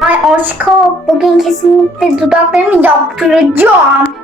Ay aşkım bugün kesinlikle dudaklarımı yaptıracağım.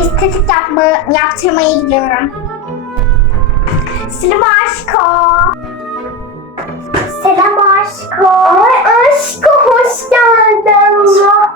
Estetik yapma, yaptırmaya gidiyorum. Selam aşko. Selam aşko. Ay aşko hoş geldin. Muah,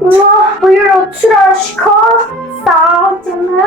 muah, buyur otur aşko. Sağ ol canım.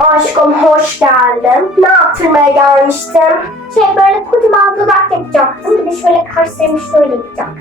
Aşkım hoş geldin. Ne yaptırmaya gelmiştin? Şey böyle kocaman dudak yapacaktım. Bir de şöyle kaşlarımı şöyle yapacaktım.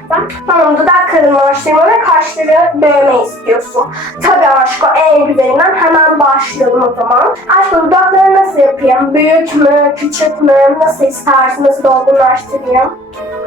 Tamam dudak kalınlaştırma ve kaşları dövme istiyorsun. Tabii aşko en güzelinden hemen başlayalım o zaman. Aşko dudakları nasıl yapayım? Büyük mü, küçük mü? Nasıl istersin? Nasıl dolgunlaştırayım?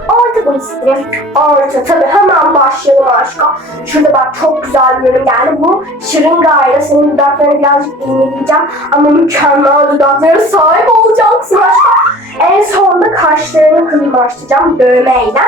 Orta boy isterim. Orta tabii hemen başlayalım aşko. Şurada bak çok güzel bir ürün geldi. Bu şırıngayla senin dudaklarını birazcık iğneleyeceğim. Ama mükemmel dudaklara sahip olacaksın aşko. En sonunda kaşlarını kıvırlaştıracağım dövmeyle.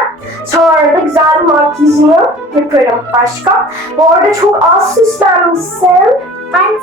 Sonra da güzel bir makyajını yaparım başka. Bu arada çok az süslenmişsin. Ay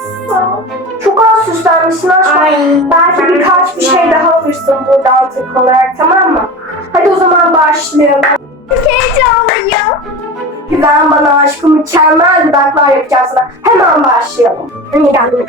Çok az süslenmişsin aşkım. Belki birkaç bir şey daha alırsın buradan tek olarak tamam mı? Hadi o zaman başlayalım. Çok heyecanlıyım. Güven bana aşkım mükemmel dudaklar yapacağım sana. Hemen başlayalım. Önce geldim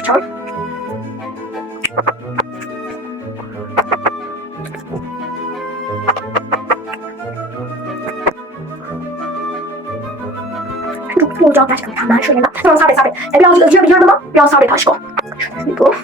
yapacağım. Çok güzel olacak gerçekten mükemmel şöyle ben. Tamam sabret sabret. E, birazcık acıyor biliyorum ama biraz sabret aşkım. Şöyle yapalım.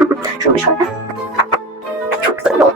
Şunu şöyle. Çok güzel oldu.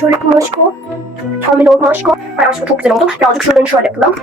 Şöyle yapalım aşkım. Tam bir oldu aşkım. Ay aşkım çok güzel oldu. Birazcık şuradan şöyle yapalım.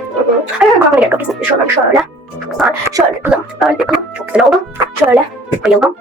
Ay ay kalkmaya gerek yok kesinlikle. Şuradan şöyle. Çok güzel. Şöyle yapalım. Böyle yapalım. Çok güzel oldu. Şöyle. Bayıldım.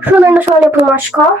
Şuralarını da şöyle yapalım aşkım.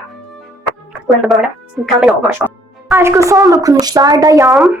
Buraları da böyle. Mükemmel oldu aşkım. Aşkım son dokunuşlar dayan.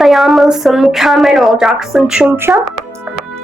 Dayanmalısın. Mükemmel olacaksın çünkü.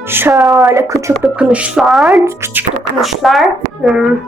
Şöyle küçük dokunuşlar. Küçük dokunuşlar. Hmm.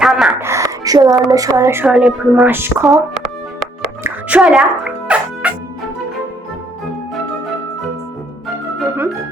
Tamam. Şuralarını da şöyle şöyle yapalım aşkım. Şöyle.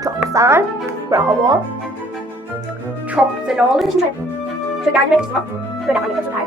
Çok güzel. Bravo. Çok güzel oldu. Şimdi şöyle, gelmek istiyorum. Böyle anne.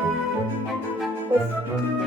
Of.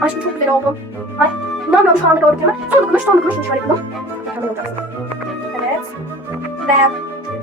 Aşkım çok güzel oldu. Ay, inanmıyorum şu anda gördüklerime. Son dokunuş, son dokunuş. Şimdi şöyle yapalım. Mükemmel olacaksın. Evet. Ve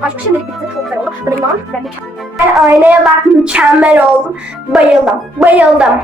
aşkım şimdilik bitti. Çok güzel oldu. Bana inan. Ve mükemmel. Ben aynaya bak mükemmel oldum. Bayıldım. Bayıldım.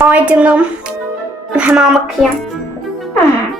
Ay canım. Hemen bakayım. Hmm.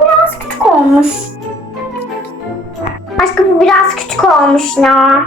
Biraz küçük olmuş. Aşkım bu biraz küçük olmuş ya.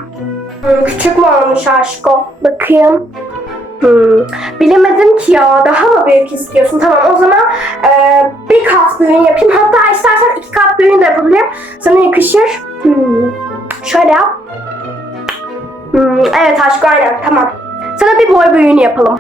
Küçük mü olmuş aşkım? Bakayım. Hmm. Bilemedim ki ya. Daha mı büyük istiyorsun? Tamam o zaman e, bir kat büyüğünü yapayım. Hatta istersen iki kat büyüğünü de yapabilirim. Sana yakışır. Hmm. Şöyle yap. Hmm, evet aşkım aynen tamam. Sana bir boy büyüğünü yapalım.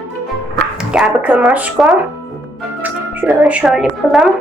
Gel bakalım aşkım. Şuradan şöyle yapalım.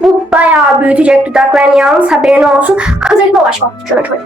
Bu bayağı büyütecek dudaklarını yalnız haberin olsun. Hazırlıklı ol aşkım. Şöyle şöyle.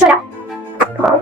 Şöyle. Tamam.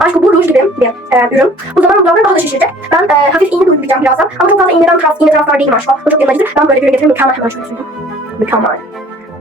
Aşkım bu ruj gibi bir e, ürün. O zaman dudakların daha da şişirecek. Ben e, hafif iğne de uygulayacağım birazdan. Ama çok fazla iğneden taraf, iğne taraftar değilim aşkım. Bu çok yanıcıdır. Ben böyle bir ürün getireyim. Mükemmel hemen şöyle söyleyeyim. Mükemmel.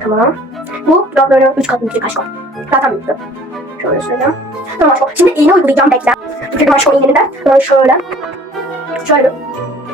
Tamam. Bu dudakların 3 kat büyütecek aşkım. Zaten büyüttü. Şöyle söyleyeyim. Tamam aşkım. Şimdi iğne uygulayacağım bekle. Tutayım aşkım iğneni de. Böyle şöyle. Şöyle.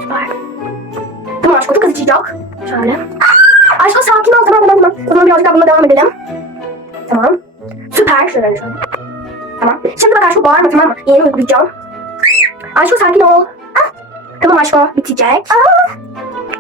Süper. Tamam aşkım çok acıyacak. Şöyle. Aşkım sakin ol tamam tamam tamam. O zaman birazcık daha bununla devam edelim. Tamam. Süper. Şöyle şöyle. Tamam. Şimdi bak aşkım bağırma tamam mı? İğne uygulayacağım. Aşkım sakin ol. Ah. Tamam aşkım bitecek. Ah.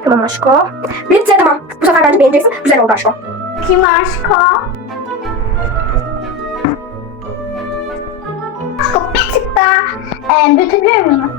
Tamam aşkım. Bitti tamam. Bu sefer bence beğeneceksin. Güzel oldu aşkım. Kim aşkım? Aşkım bir tık daha e, büyütebilir miyim?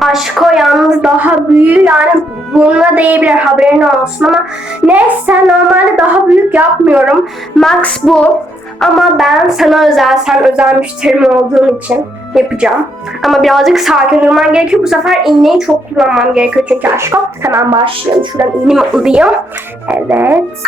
Aşko yalnız daha büyüğü yani burnuna değebilir haberin olsun ama neyse normalde daha büyük yapmıyorum. Max bu ama ben sana özel, sen özel müşterim olduğun için yapacağım. Ama birazcık sakin durman gerekiyor. Bu sefer iğneyi çok kullanmam gerekiyor çünkü aşko. Hemen başlayalım. Şuradan iğnemi alayım. Evet.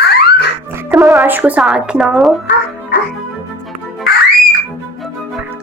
Tamam aşko sakin ol.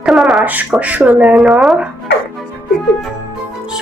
Tamam aşko şuralarını.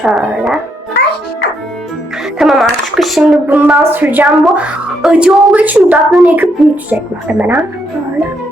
Şöyle. Tamam aşkım şimdi bundan süreceğim bu. Acı olduğu için dudaklarını yakıp büyütecek muhtemelen. Böyle.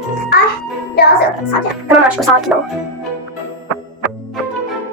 Biraz yapalım sadece. Tamam aşkım sakin ol.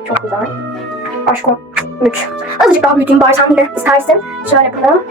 Çok güzel. Aşkım. Mük. Azıcık daha büyüteyim bari sen yine istersin. Şöyle yapalım.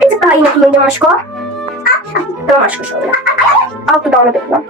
Bir tık daha iğne kullanacağım aşkım. Tamam aşkım şöyle. Alt dudağına döküyorum.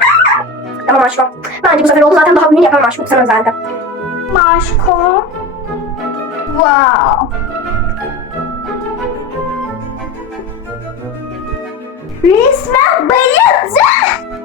Tamam aşkım. Bence bu sefer oldu zaten daha büyüğünü yapamam aşkım. Sana özeldi. Aşko. Wow. Resmen bayıldı.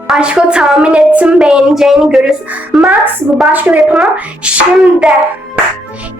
Aşko tahmin ettim beğeneceğini görüyorsun. Max bu başka bir yapımı. Şimdi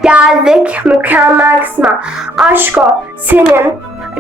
geldik mükemmel kısma. Aşko senin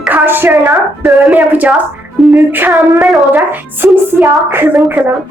kaşlarına dövme yapacağız. Mükemmel olacak. Simsiyah kılın kılın.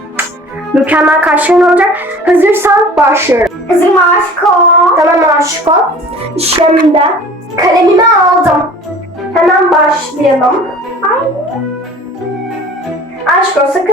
Mükemmel kaşların olacak. Hazırsan başlıyorum. Hazırım Aşko. Tamam aşko. Şimdi kalemimi aldım. Hemen başlayalım. Ay. Aşko sakın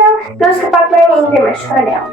göz kapaklarını indirme. Şöyle yap.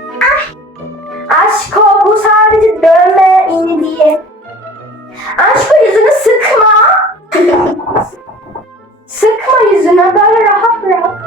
Aşko bu sadece dövme iğne değil. Aşko yüzünü sıkma. sıkma yüzünü böyle rahat bırak.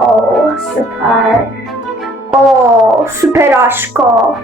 Oo süper. Oo süper aşko.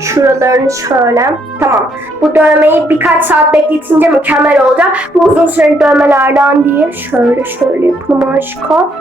Şuralarını şöyle. Tamam. Bu dövmeyi birkaç saat bekletince mükemmel olacak. Bu uzun süreli dövmelerden değil. Şöyle şöyle yapalım aşko.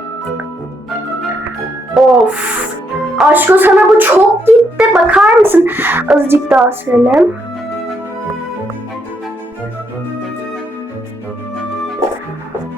Of. Aşko sana bu çok gitti. Bakar mısın? Azıcık daha sürelim.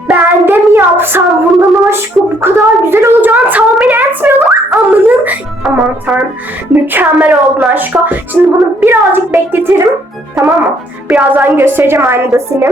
Ben de mi yapsam bundan aşkı bu kadar güzel olacağını tahmin etmiyordum. Amanın. Aman tanrım. Mükemmel oldun aşkı. Şimdi bunu birazcık bekletirim. Tamam mı? Birazdan göstereceğim aynada seni.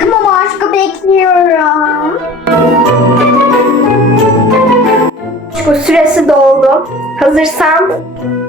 Tamam Aşko bekliyorum. Bu süresi doldu. Hazırsan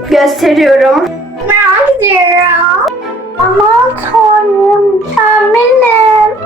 gösteriyorum. Merak ediyorum. Aman tanrım mükemmelim.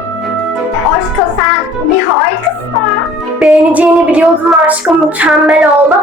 Aşko sen bir harikasın. Beğeneceğini biliyordum aşkım mükemmel oldu.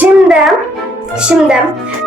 Şimdi şimdi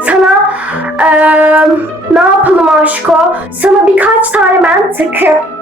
sana eee, ne yapalım aşko? Sana birkaç tane ben takı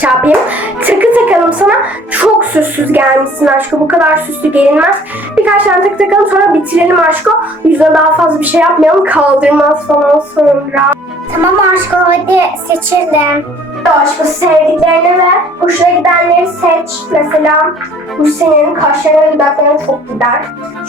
şey yapayım. Takı takalım sana. Çok süssüz gelmişsin aşko. Bu kadar süslü gelinmez. Birkaç tane takı takalım sonra bitirelim aşko. Yüzüne daha fazla bir şey yapmayalım. Kaldırmaz falan sonra. Tamam Aşko hadi seçelim. Aşkı sevdiklerini ve hoşuna gidenleri seç. Mesela bu senin kaşlarına dudaklarına çok gider.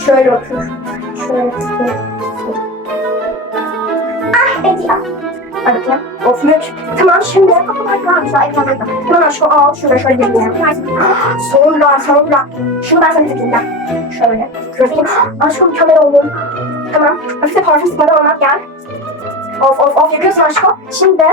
Şöyle otur. Şöyle tutayım. Ah ediyor. Hadi bakayım. Of mük. Tamam şimdi. Tamam aşkım al. Şurada şöyle deneyeyim. Sonra sonra. Şunu ben sana takayım gel. Şöyle. Şöyle. Aşkım mükemmel oldun. Tamam. Hafif de parfüm sıkmadan ona gel. Of of of yakıyorsun aşkım. Şimdi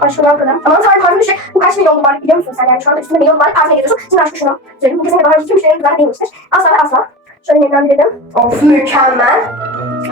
Aşkım bakalım. Ama sana parfüm düşecek. Bu kaç milyon dolar biliyor musun sen yani? Şu anda üstünde milyon dolar parfüm ediyorsun. Şimdi aşkım şunu. Söyleyeyim. Bu kesinlikle daha önce müşterilerin güzel değilmiştir. Asla ve asla. Şöyle nemlendirelim. Of mükemmel.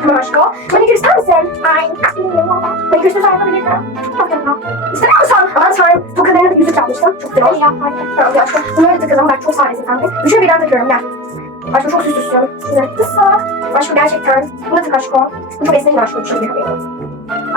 Tamam aşkım. Manikür ister misin? Ay bilmiyorum. Manikür istiyorsan yapabilirim. Bakalım. İstemiyor musun? Ama sen bu kadarını yüzük yapmıştın. Çok güzel. Yaparım. Tamam ya. Bunları da takalım. Bak çok sadesin sen de. Üçüne birden takıyorum gel. Aşkım çok süslüsün. Güzel. Kısa. Aşkım gerçekten. Bunu da tak aşkım. Bu çok esneyin aşkım. Çok iyi.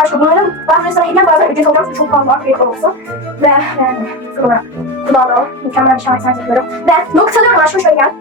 Aşkım bunların bazıları sana hediye bazen ücret olacak. Çok fazla büyük olması. Ve yani sonra kulağına mükemmel bir şaheser takıyorum. Ve noktalıyorum aşkım şöyle gel.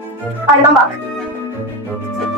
Aynadan bak.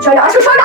Şöyle aşkım şöyle.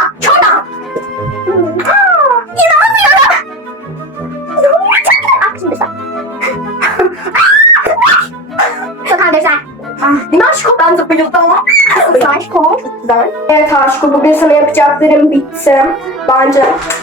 Bugün sana yapacaklarım bitti. Bence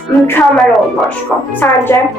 mükemmel oldu aşkım. Sence?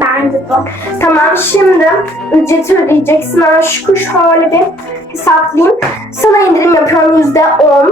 Bence de. Tamam şimdi ücreti ödeyeceksin aşkım. Şöyle bir hesaplayayım. Sana indirim yapıyorum yüzde on.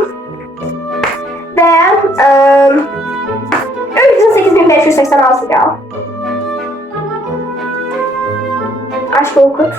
Ve eee ücretin 8586 lira. Aşkı. Okut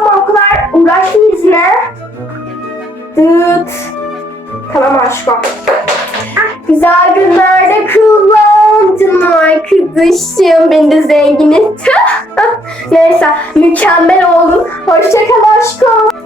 yapma o kadar uğraşmayız ne? Dıt. Tamam aşkım. Ah, güzel günlerde kullandın arkadaşım. Beni de zengin. Neyse mükemmel oldun. Hoşçakal aşkım.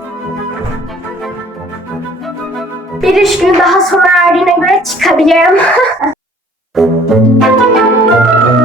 Bir iş günü daha sona erdiğine göre çıkabilirim.